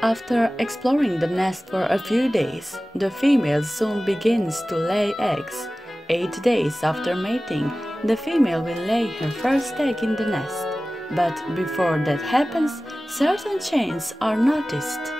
After exploring the nest for a few days, the female soon begins to lay eggs. Eight days after mating, the female will lay her first egg in the nest. But before that happens, certain changes are noticed.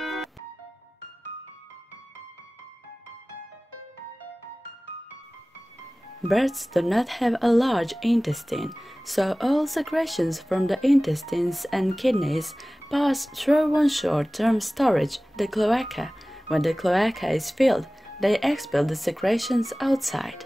Birds do not have a large intestine, so all secretions from the intestines and kidneys pass through one short-term storage, the cloaca. When the cloaca is filled, they expel the secretions outside.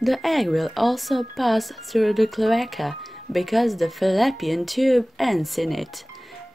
The egg will also pass through the cloaca because the fallopian tube ends in it,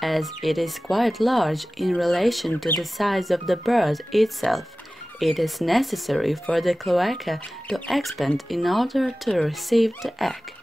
as it is quite large in relation to the size of the bird itself it is necessary for the cloaca to expand in order to receive the egg.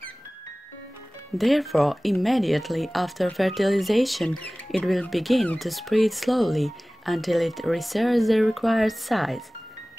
Therefore, immediately after fertilization, it will begin to spread slowly until it reaches the required size.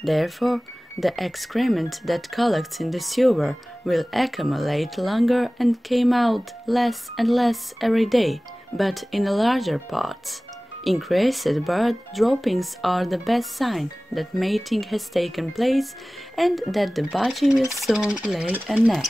Therefore, the excrement that collects in the sewer will accumulate longer and come out less and less every day, but in larger parts. Increased bird droppings are the best sign that mating has taken place and that the budgie will soon lay an egg.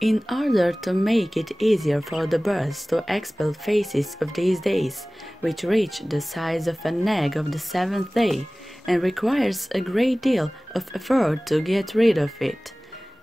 In order to make it easier for the birds to expel feces of these days, which reach the size of an egg of the seventh day and requires a great deal of effort to get rid of it,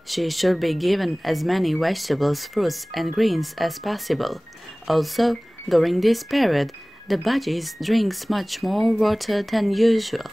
she should be given as many vegetables, fruits, and greens as possible. Also, during this period, the budgies drinks much more water than usual.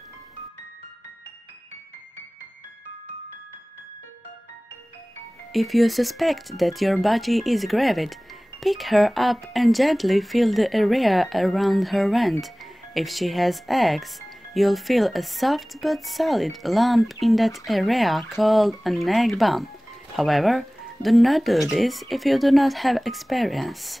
If you suspect that your budgie is gravid, pick her up and gently feel the area around her vent. If she has eggs, you'll feel a soft but solid lump in that area called an egg bump. However, do not do this if you do not have experience.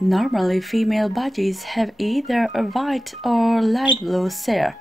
Normally, female budgies have either a white or light blue cere.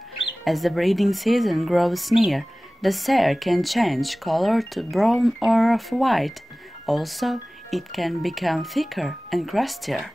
As the breeding season grows near, the cere can change color to brown or of white. Also, it can become thicker and crustier.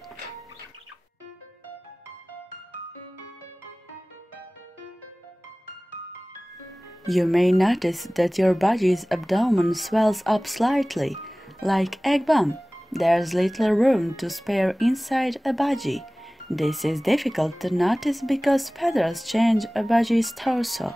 You may notice that your budgie's abdomen swells up slightly, like egg bump. There's little room to spare inside a budgie. This is difficult to notice because feathers change a budgie's torso.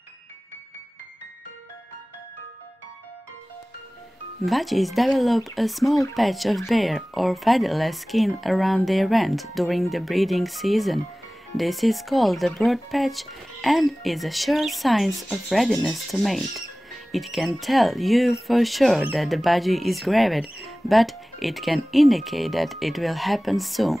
Budgies develop a small patch of bare or featherless skin around their vent during the breeding season. This is called the brood patch and is a sure sign of readiness to mate. It can tell you for sure that the budgie is gravid, but it can indicate that it will happen soon.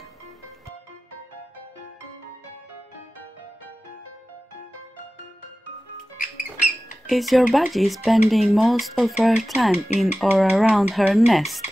Is your budgie spending most of her time in or around her nest?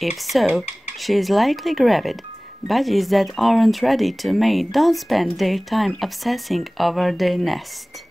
If so, she is likely gravid. Budgies that aren't ready to mate don't spend their time obsessing over their nest.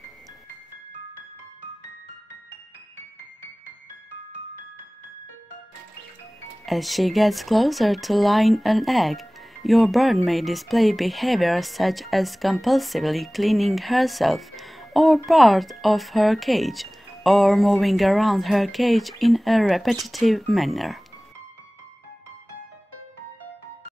As she gets closer to laying an egg, your bird may display behavior such as compulsively cleaning herself or part of her cage, or moving around her cage in a repetitive manner.